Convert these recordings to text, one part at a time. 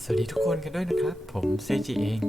สวัสดีทุกคนกันด้วยนะครับ ผมเซจิเอง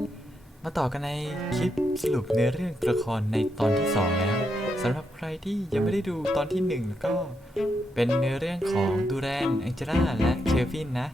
มาต่อกันในคลิปสรุปเนื้อเรื่องตัวละครในตอนที่ 2 แล้วสำหรับใครที่ยังไม่ได้ดูตอนที่1แล้วก็เป็นเนื้อเรื่องของดูแรนแองเจล่าและเควินนะ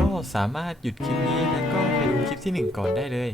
ก็สามารถหยุดคลิปนี้แล้วก็ไปดูคลิปที่ 1 ก่อนได้เลย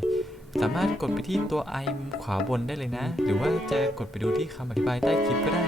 สามารถกดไปที่ตัวไอมุมขวาบนได้เลยนะ หรือว่าจะกดไปดูที่คำอธิบายใต้คลิปก็ได้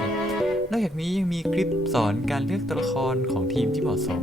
นอกจากนี้ยังมีคลิปสอนการเลือกตัวละครของทีมที่เหมาะสม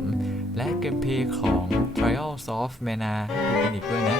และเกมเพย์ของ Trials of Mana ดูกันอีกด้วยนะ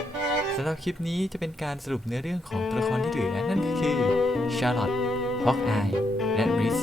สำหรับคลิปนี้จะเป็นการสรุปเนื้อเรื่องของตัวละครที่เหลือ นั่นก็คือ Charlotte Hawkeye และ Riz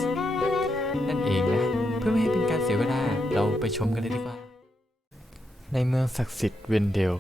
นั่นเองนะ เพื่อไม่ให้เป็นการเสียเวลาเราไปชมกันเลยดีกว่า ในเมืองศักดิ์สิทธิ์เวนเดล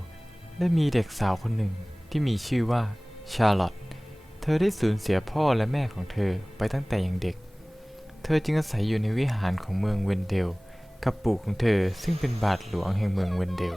ได้มีเด็กสาวคนหนึ่งที่มีชื่อว่าชาร์ลอตต์เธอได้สูญเสียพ่อและแม่ของเธอไปตั้งแต่ยังเด็ก เธอจึงอาศัยอยู่ในวิหารของเมืองเวนเดล กับปู่ของเธอซึ่งเป็นบาทหลวงแห่งเมืองเวนเดล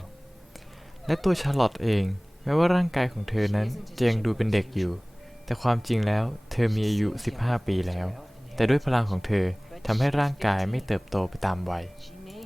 และตัวชาร์ลอตต์เอง แม้ว่าร่างกายของเธอนั้นจะยังดูเป็นเด็กอยู่ แต่ความจริงแล้วเธอมีอายุ 15 ปีแล้ว แต่ด้วยพลังของเธอทำให้ร่างกายไม่เติบโตไปตามวัย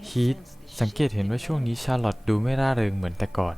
ฮีทสังเกตเห็นว่าช่วงนี้ชาร์ลอตต์ดูไม่ร่าเริงเหมือนแต่ก่อน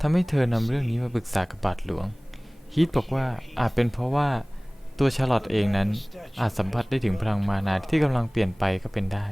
ทำให้เธอนำเรื่องนี้มาปรึกษากับบาทหลวงฮีทบอกว่าอาจเป็นเพราะว่าตัวชาร์ลอตต์เองนั้นอาจสัมผัสได้ถึงพลังมานาที่กำลังเปลี่ยนไปก็เป็นได้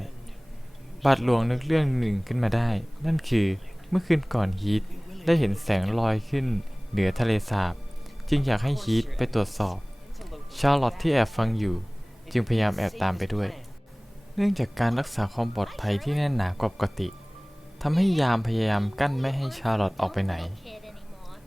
บาทหลวงนึกเรื่องหนึ่งขึ้นมาได้ นั่นคือเมื่อคืนก่อนฮีทได้เห็นแสงลอยขึ้นเหนือทะเลสาบ จึงอยากให้ฮีทไปตรวจสอบ ชาร์ลอตที่แอบฟังอยู่ จึงพยายามแอบตามไปด้วย เนื่องจากการรักษาความปลอดภัยที่แน่นหนากว่าปกติทำให้ยามพยายามกั้นไม่ให้ชาร์ลอตออกไปไหน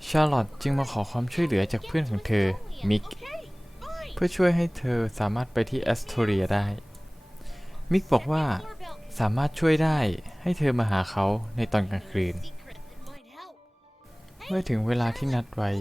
ชาร์ลอตจึงมาขอความช่วยเหลือจากเพื่อนของเธอ มิก เพื่อช่วยให้เธอสามารถไปที่แอสโทเรียได้ มิกบอกว่า สามารถช่วยได้ให้เธอมาหาเขาในตอนกลางคืน เมื่อถึงเวลาที่นัดไว้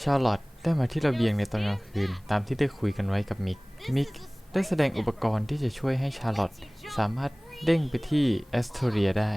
ชาร์ลอตได้มาที่ระเบียงในตอนกลางคืน ตามที่ได้คุยกันไว้กับมิก มิกได้แสดงอุปกรณ์ที่จะช่วยให้ชาร์ลอตสามารถเด้งไปที่แอสโทเรียได้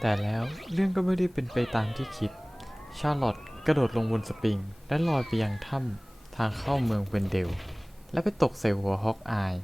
แต่แล้วเรื่องก็ไม่ได้เป็นไปตามที่คิด ชาร์ลอตกระโดดลงบนสปริง และลอยไปยังถ้ำทางเข้าเมืองเวนเดล และไปตกใส่หัวฮอกอาย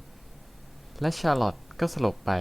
และชาร์ลอต ก็สลบไป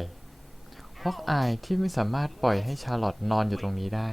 ฮอกอายที่ไม่สามารถปล่อยให้ชาร์ลอตนอนอยู่ตรงนี้ได้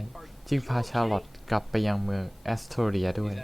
จึงพาชาร์ลอตกลับไปยังเมืองแอสโทเรียด้วย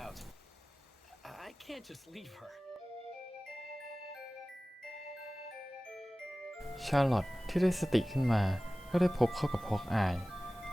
ชาร์ลอตที่ได้สติขึ้นมา ก็ได้พบเข้ากับฮอกอาย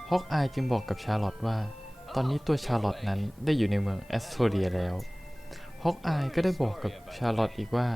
ฮอกอายจึงบอกกับชาร์ลอตว่า ตอนนี้ตัวชาร์ลอตนั้นได้อยู่ในเมืองแอสโทเรียแล้ว ฮอกอายก็ได้บอกกับชาร์ลอตอีกว่า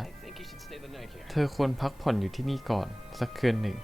เธอควรพักผ่อนอยู่ที่นี่ก่อน สักคืนหนึ่ง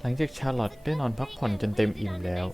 หลังจากชาร์ลอตได้นอนพักผ่อนจนเต็มอิ่มแล้ว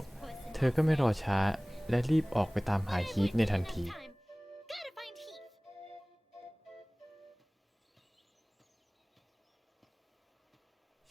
เธอก็ไม่รอช้าและรีบออกไปตามหาฮีทในทันที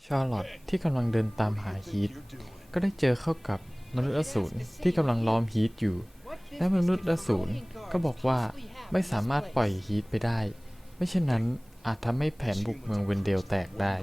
ชาร์ลอตที่กำลังเดินตามหาฮีทก็ได้เจอเข้ากับมนุษย์อสูรที่กำลังล้อมฮีทอยู่ และมนุษย์อสูรก็บอกว่าไม่สามารถปล่อยฮีทไปได้ ไม่เช่นนั้นอาจทำให้แผนบุกเมืองเวนเดลแตกได้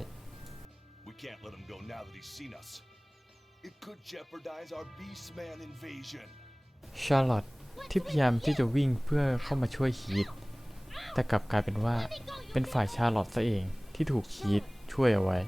We can't let him go now that he's seen us. It could jeopardize our Beastman invasion. ชาร์ลอตที่พยายามที่จะวิ่งเพื่อเข้ามาช่วยฮีทแต่กลับกลายเป็นว่าเป็นฝ่ายชาร์ลอตซะเองที่ถูกฮีทช่วยเอาไว้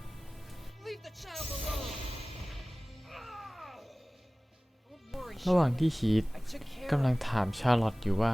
ระหว่างที่ฮีท I took care กำลังถามชาร์ลอตอยู่ว่า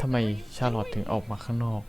ทำไมชาร์ลอตถึงออกมาข้างนอก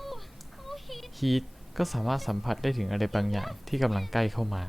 Oh, oh, Heath. ฮีทก็สามารถสัมผัสได้ถึงอะไรบางอย่างที่กำลังใกล้เข้ามา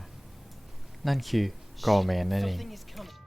นั่นคือกอร์แมนนั่นเอง Something is coming.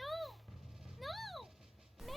No, no.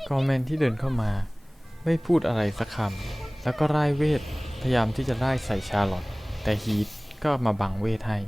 กอร์แมนที่เดินเข้ามา ไม่พูดอะไรสักคำแล้วก็ร่ายเวทพยายามที่จะไล่ใส่ชาร์ลอตแต่ฮีท ก็มาบังเวทให้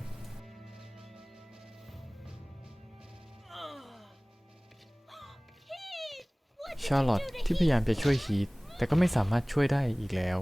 ชาร์ลอตที่พยายามจะช่วยฮีทแต่ก็ไม่สามารถช่วยได้อีกแล้ว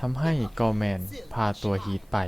ทำให้กอร์แมนพาตัวฮีทไป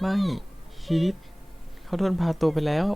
ไม่ฮีทเขาโดนพาตัวไปแล้ว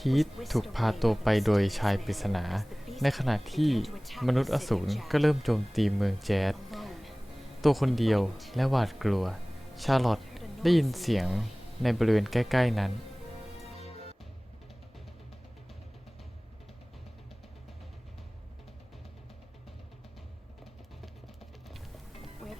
ฮีทถูกพาตัวไปโดยชายปริศนา ในขณะที่มนุษย์อสูรก็เริ่มโจมตีเมืองแจ๊สตัวคนเดียวและหวาดกลัว ชาร์ลอตได้ยินเสียงในบริเวณใกล้ ๆ นั้น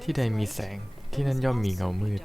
ที่ใดมีแสงที่นั่นย่อมมีเงามืด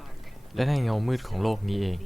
และในเงามืดของโลกนี้เอง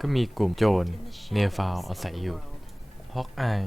ก็มีกลุ่มโจรเนฟาวอาศัยอยู่ฮอกอาย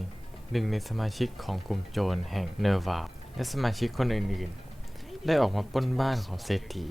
หนึ่งในสมาชิกของกลุ่มโจรแห่งเนฟาวและสมาชิกคนอื่นๆ ได้ออกมาปล้นบ้านของเศรษฐี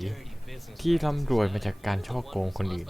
ที่ร่ำรวยมาจากการช่อโกงคนอื่น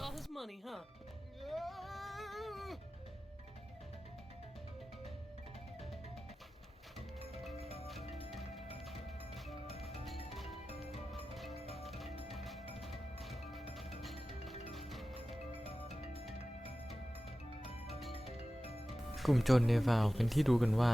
ลุ่มโจรเนวาลเป็นที่รู้กันว่า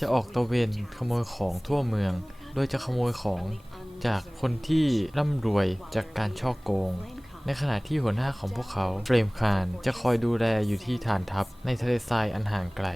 จะออกตะเวนขโมยของทั่วเมือง โดยจะขโมยของจากคนที่ร่ำรวยจากการช่อโกง ในขณะที่หัวหน้าของพวกเขาเฟรมคานจะคอยดูแลอยู่ที่ฐานทัพในทะเลทรายอันห่างไกล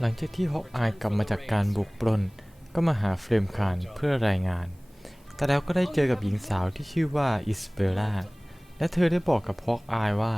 หลังจากที่ฮอกอายกลับมาจากการบุกปล้น ก็มาหาเฟรมคานเพื่อรายงาน แต่แล้วก็ได้เจอกับหญิงสาวที่ชื่อว่าอิสเบล่า และเธอได้บอกกับฮอกอายว่า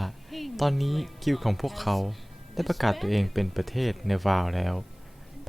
ตอนนี้กิลด์ของพวกเขาได้ประกาศตัวเองเป็นประเทศเนวาลแล้ว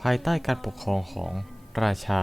ภายใต้การปกครองของราชา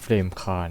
เฟรมคาน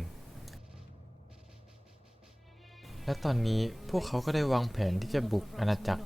และตอนนี้พวกเขาก็ได้วางแผนที่จะบุกอาณาจักร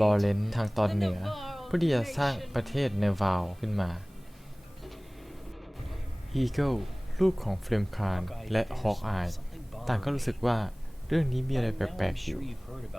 ลอเรนซ์ทางตอนเหนือ เพื่อที่จะสร้างประเทศเนวาลขึ้นมา อีเกิลลูกของเฟรมคานและฮอกอายต่างก็รู้สึกว่าเรื่องนี้มีอะไรแปลกๆอยู่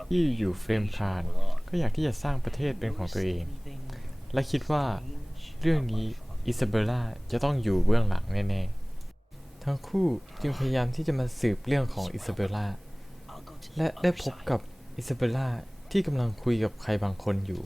ที่อยู่เฟรมคานก็อยากที่จะสร้างประเทศเป็นของตัวเอง และคิดว่าเรื่องนี้อิซาเบล่าจะต้องอยู่เบื้องหลังแน่ๆ ทั้งคู่จึงพยายามที่จะมาสืบเรื่องของอิซาเบล่าและได้พบกับอิซาเบลล่าที่กำลังคุยกับใครบางคนอยู่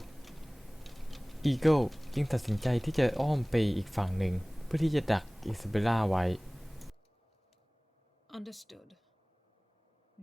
อีเกิลจึงตัดสินใจที่จะอ้อมไปอีกฝั่งหนึ่ง เพื่อที่จะดัก อิซาเบลล่าไว้ Understood.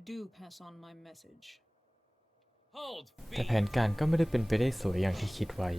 Do pass on my message. Hold. แต่แผนการก็ไม่ได้เป็นไปได้สวยอย่างที่คิดไว้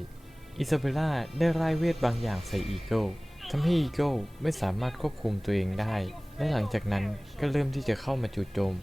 อิซาเบลล่าได้ร่ายเวทบางอย่างใส่อีเกิลทำให้อีเกิลไม่สามารถควบคุมตัวเองได้ และหลังจากนั้นก็เริ่มที่จะเข้ามาจู่โจม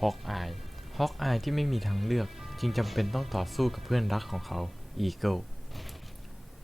ฮอกอายฮอกอายที่ไม่มีทางเลือกจึงจำเป็นต้องต่อสู้กับเพื่อนรักของเขาอีเกิล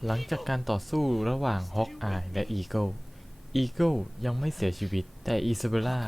หลังจากการต่อสู้ระหว่างฮอกอายและอีเกิล อีเกิลยังไม่เสียชีวิต แต่อิซาเบล่า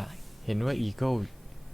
เห็นว่าอีเกิล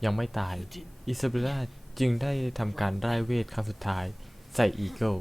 ยังไม่ตาย อิซาเบล่าจึงได้ทำการร่เวทครั้งสุดท้าย ใส่อีเกิล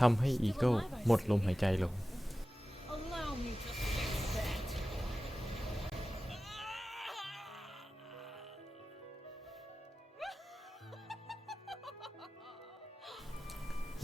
ทำให้อีเกิลหมดลมหายใจลง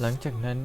หลังจากนั้น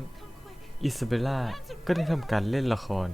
อิซาเบล่าก็ได้ทำการเล่นละคร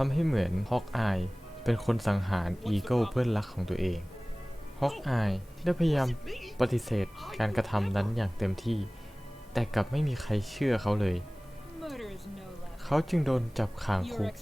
ทำให้เหมือนฮอกอายเป็นคนสังหารอีเกิลเพื่อนรักของตัวเองฮอกอายได้พยายามปฏิเสธการกระทำนั้นอย่างเต็มที่ แต่กลับไม่มีใครเชื่อเขาเลย เขาจึงโดนจับขังคุก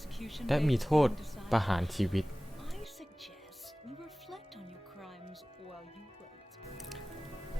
และมีโทษประหารชีวิต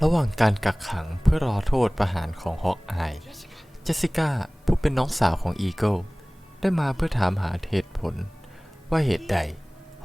ระหว่างการกักขังเพื่อรอโทษประหารของฮอกอาย เจสสิก้าผู้เป็นน้องสาวของอีเกิล ได้มาเพื่อถามหาเหตุผล ว่าเหตุใด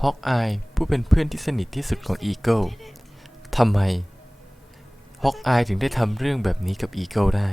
ฮอกอายผู้เป็นเพื่อนที่สนิทที่สุดของอีเกิลทำไมฮอกอายถึงได้ทำเรื่องแบบนี้กับอีเกิลได้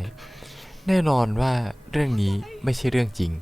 แน่นอนว่าเรื่องนี้ไม่ใช่เรื่องจริง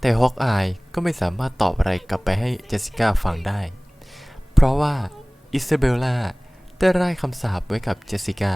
แต่ฮอกอายก็ไม่สามารถตอบอะไรกลับไปให้เจสสิก้าฟังได้ เพราะว่าอิซาเบลล่าได้ร่คำสาปไว้กับเจสสิก้า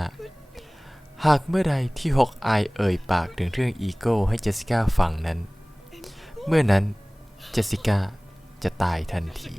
หากเมื่อใดที่ฮอกอายเอ่ยปากถึงเรื่องอีโก้ให้เจสสิก้าฟังนั้น เมื่อนั้นเจสสิก้าจะตายทันที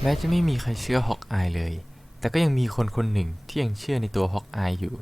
แม้จะไม่มีใครเชื่อฮอกอายเลย แต่ก็ยังมีคนคนหนึ่งที่ยังเชื่อในตัวฮอกอายอยู่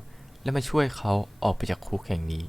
และมาช่วยเขาออกไปจากคุกแห่งนี้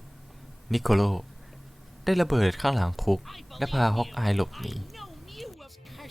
นิโคโล ได้ระเบิดข้างหลังคุก และพาฮอกอายหลบหนี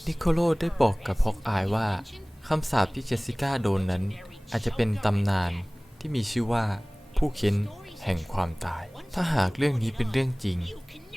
นิโคโลได้บอกกับฮอกอายว่าคำสาปที่เจสสิก้าโดนนั้นอาจจะเป็นตำนานที่มีชื่อว่าผู้เค้น แห่งความตาย ถ้าหากเรื่องนี้เป็นเรื่องจริง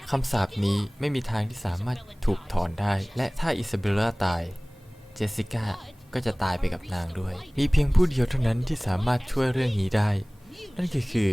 คำสาปนี้ไม่มีทางที่สามารถถูกถอนได้ และถ้าอิซาเบลล่าตาย เจสสิก้าก็จะตายไปกับนางด้วย มีเพียงผู้เดียวเท่านั้นที่สามารถช่วยเรื่องนี้ได้ นั่นก็คือ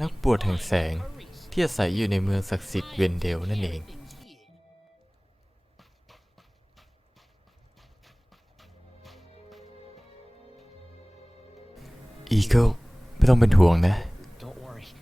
นักบวชแห่งแสง ที่อาศัยอยู่ในเมืองศักดิ์สิทธิ์เวนเดลนั่นเองอีเกิลไม่ต้องเป็นห่วงนะ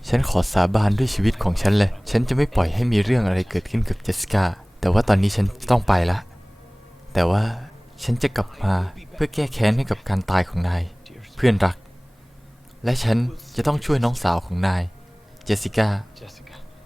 ฉันขอสาบานด้วยชีวิตของฉันเลย ฉันจะไม่ปล่อยให้มีเรื่องอะไรเกิดขึ้นกับเจสสิก้าแต่ว่าตอนนี้ฉันต้องไปละ แต่ว่าฉันจะกลับมาเพื่อแก้แค้นให้กับการตายของนาย เพื่อนรัก และฉันจะต้องช่วยน้องสาวของนาย เจสสิก้า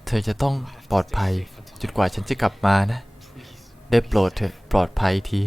เธอจะต้องปลอดภัยจนกว่าฉันจะกลับมานะ ได้โปรดเถอะปลอดภัยที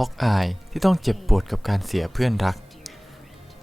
ฮอกอายที่ต้องเจ็บปวดกับการเสียเพื่อนรัก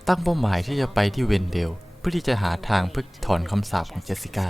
ตั้งเป้าหมายที่จะไปที่เวนเดล เพื่อที่จะหาทางเพื่อถอนคำสาปของเจสสิก้า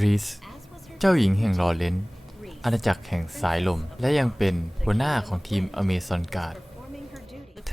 รีสเจ้าหญิงแห่งลอเรนอาณาจักรแห่งสายลม และยังเป็นหัวหน้าของทีมอเมซอนการ์ด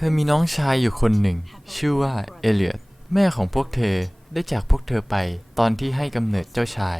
ธอมีน้องชายอยู่คนหนึ่ง ชื่อว่าเอเลียตแม่ของพวกเธอได้จากพวกเธอไปตอนที่ให้กำเนิดเจ้าชาย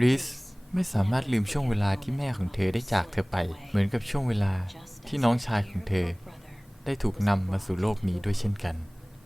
ริสไม่สามารถลืมช่วงเวลาที่แม่ของเธอได้จากเธอไป เหมือนกับช่วงเวลาที่น้องชายของเธอ ได้ถูกนำมาสู่โลกนี้ด้วยเช่นกัน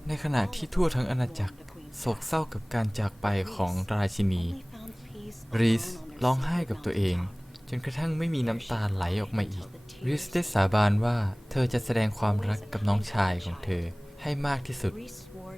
ในขณะที่ทั่วทั้งอาณาจักรโศกเศร้ากับการจากไปของราชินีริสร้องไห้กับตัวเอง จนกระทั่งไม่มีน้ำตาไหลออกมาอีก ริสได้สาบานว่าเธอจะแสดงความรักกับน้องชายของเธอให้มากที่สุด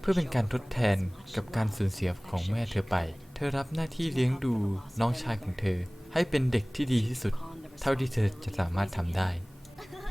เพื่อเป็นการทดแทนกับการสูญเสียของแม่เธอไป เธอรับหน้าที่เลี้ยงดูน้องชายของเธอ ให้เป็นเด็กที่ดีที่สุด เท่าที่เธอจะสามารถทำได้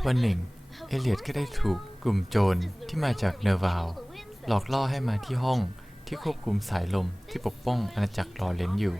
วันหนึ่ง เอเลียดก็ได้ถูกกลุ่มโจรที่มาจากเนอร์วาลหลอกล่อให้มาที่ห้องที่ควบคุมสายลมที่ปกป้องอาณาจักรลอเรนซ์อยู่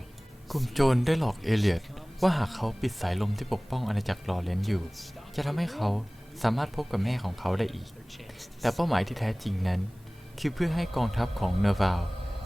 กลุ่มโจรได้หลอกเอเลียด ว่าหากเขาปิดสายลมที่ปกป้องอาณาจักรลอเรนซ์อยู่ จะทำให้เขาสามารถพบกับแม่ของเขาได้อีก แต่เป้าหมายที่แท้จริงนั้น คือเพื่อให้กองทัพของเนอร์วาล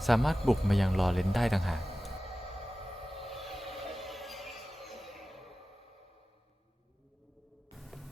สามารถบุกมายังลอเรนซ์ได้ต่างหาก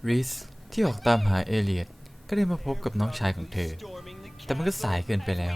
ริสที่ออกตามหาเอเลียดก็ได้มาพบกับน้องชายของเธอ แต่มันก็สายเกินไปแล้ว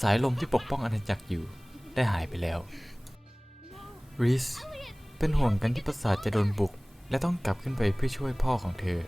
สายลมที่ปกป้องอาณาจักรอยู่ได้หายไปแล้วริส เป็นห่วงกันที่ปราสาทจะโดนบุก และต้องกลับขึ้นไปเพื่อช่วยพ่อของเธอ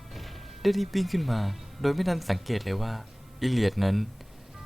ได้รีบวิ่งขึ้นมา โดยไม่ทันสังเกตเลยว่าเอเลียดนั้น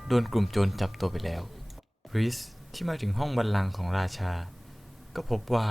โดนกลุ่มโจรจับตัวไปแล้วริสที่มาถึงห้องบัลลังก์ของราชา ก็พบว่า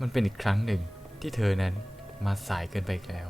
มันเป็นอีกครั้งหนึ่งที่เธอนั้นมาสายเกินไปอีกแล้ว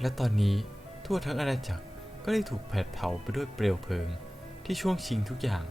และตอนนี้ทั่วทั้งอาณาจักรก็ได้ถูกแผดเผาไปด้วยเปลวเพลิง ที่ช่วงชิงทุกอย่าง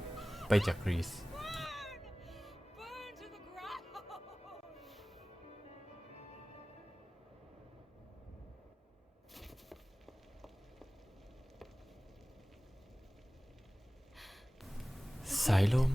ไปจากกรีซสายลม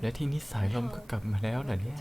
และทีนี้สายลมก็กลับมาแล้วเหรอเนี่ย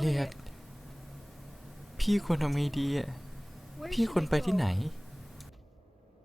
เอเลียด พี่ควรทำไงดีอะ พี่ควรไปที่ไหน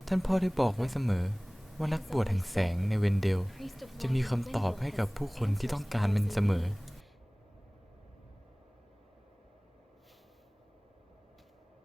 ท่านพ่อได้บอกไว้เสมอ ว่านักบวชแห่งแสงในเวนเดล จะมีคำตอบให้กับผู้คนที่ต้องการมันเสมอ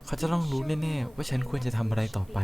เขาจะต้องรู้แน่ๆว่าฉันควรจะทำอะไรต่อไป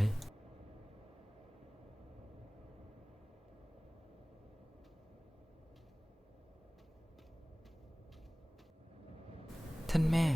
ท่านแม่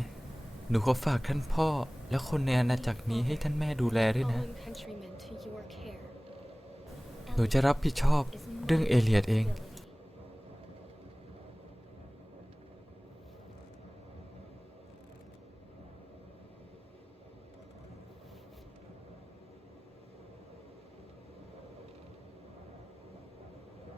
หนูขอฝากท่านพ่อ และคนในอาณาจักรนี้ให้ท่านแม่ดูแลด้วยนะ countrymen to your care. หนูจะรับผิดชอบเรื่องเอเลียดเอง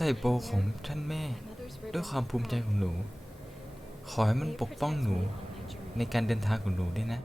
ใส่โบของท่านแม่ ด้วยความภูมิใจของหนู ขอให้มันปกป้องหนูในการเดินทางของหนูด้วยนะ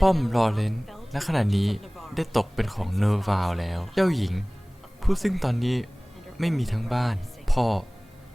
ป้อมรอเลนณขณะนี้ได้ตกเป็นของเนอร์วาลแล้ว เจ้าหญิง ผู้ซึ่งตอนนี้ไม่มีทั้งบ้าน พ่อ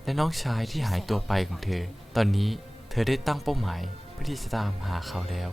และน้องชายที่หายตัวไปของเธอ ตอนนี้เธอได้ตั้งเป้าหมายเพื่อที่จะตามหาเขาแล้ว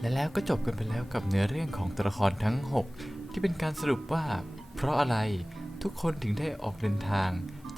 และแล้วก็จบกันไปแล้วกับเนื้อเรื่องของตัวละครทั้ง 6 ที่เป็นการสรุปว่า เพราะอะไรทุกคนถึงได้ออกเดินทาง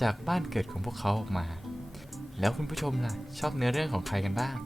จากบ้านเกิดของพวกเขาออกมา แล้วคุณผู้ชมล่ะ ชอบเนื้อเรื่องของใครกันบ้าง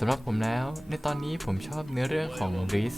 สำหรับผมแล้ว ในตอนนี้ผมชอบเนื้อเรื่องของริส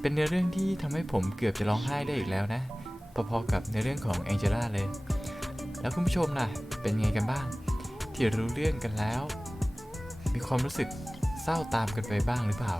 เป็นเนื้อเรื่องที่ทำให้ผมเกือบจะร้องไห้ได้อีกแล้วนะ พอๆกับเนื้อเรื่องของแองเจล่าเลย แล้วคุณผู้ชมล่ะ เป็นไงกันบ้าง ที่รู้เรื่องกันแล้ว มีความรู้สึกเศร้าตามกันไปบ้างหรือเปล่า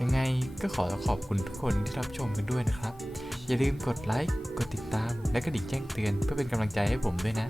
ยังไงก็ขอขอบคุณทุกคนที่รับชมกันด้วยนะครับ อย่าลืมกดไลค์ กดติดตาม และกระดิ่งแจ้งเตือนเพื่อเป็นกำลังใจให้ผมด้วยนะ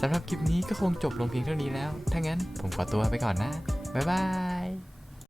สำหรับคลิปนี้ก็คงจบลงเพียงเท่านี้แล้ว ถ้างั้นผมขอตัวไปก่อนนะ บ๊ายบาย